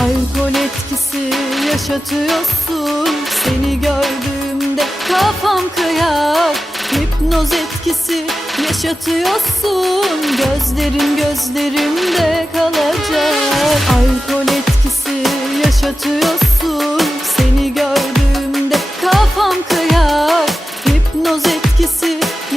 Alkol etkisi yaşatıyorsun. Seni gördüğümde kafam kıyak Hipnoz etkisi yaşatıyorsun. Gözlerin gözlerimde kalacak. Alkol etkisi yaşatıyorsun. Seni gördüğümde kafam kıyak Hipnoz etkisi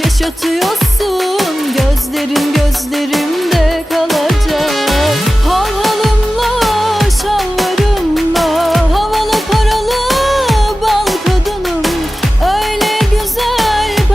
yaşatıyorsun. Gözlerin gözlerimde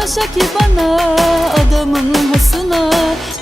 paşa ki bana Adamın hasına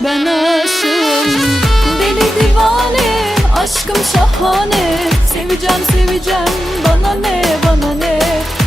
ben aşığım. Deli divane aşkım şahane. Seveceğim seveceğim bana ne bana ne?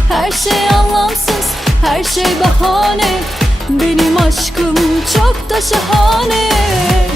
Her şey anlamsız her şey bahane. Benim aşkım çok da şahane.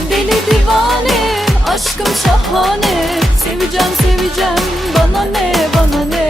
Deli divane aşkım şahane. Seveceğim seveceğim bana ne bana ne?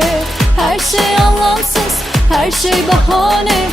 Her şey anlamsız her şey bahane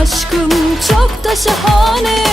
aşkım çok da şahane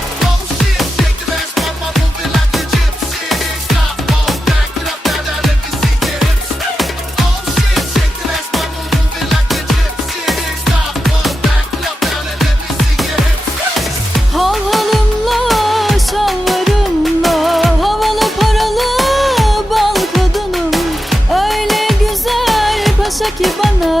ki bana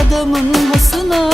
Adamın hasına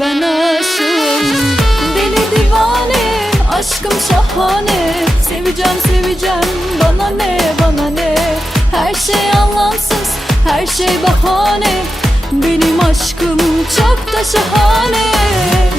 ben aşığım. Deli divane aşkım şahane. Seveceğim seveceğim bana ne bana ne? Her şey anlamsız her şey bahane. Benim aşkım çok da şahane.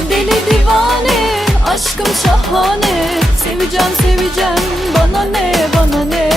Deli divane aşkım şahane. Seveceğim seveceğim bana ne bana ne?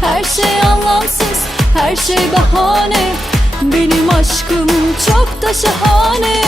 Her şey anlamsız her şey bahane Benim aşkım çok da şahane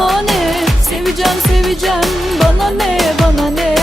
şahane Seveceğim seveceğim. Bana ne bana ne?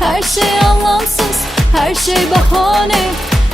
Her şey anlamsız her şey bahane.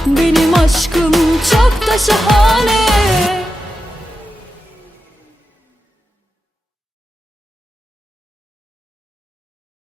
Benim aşkım çok da şahane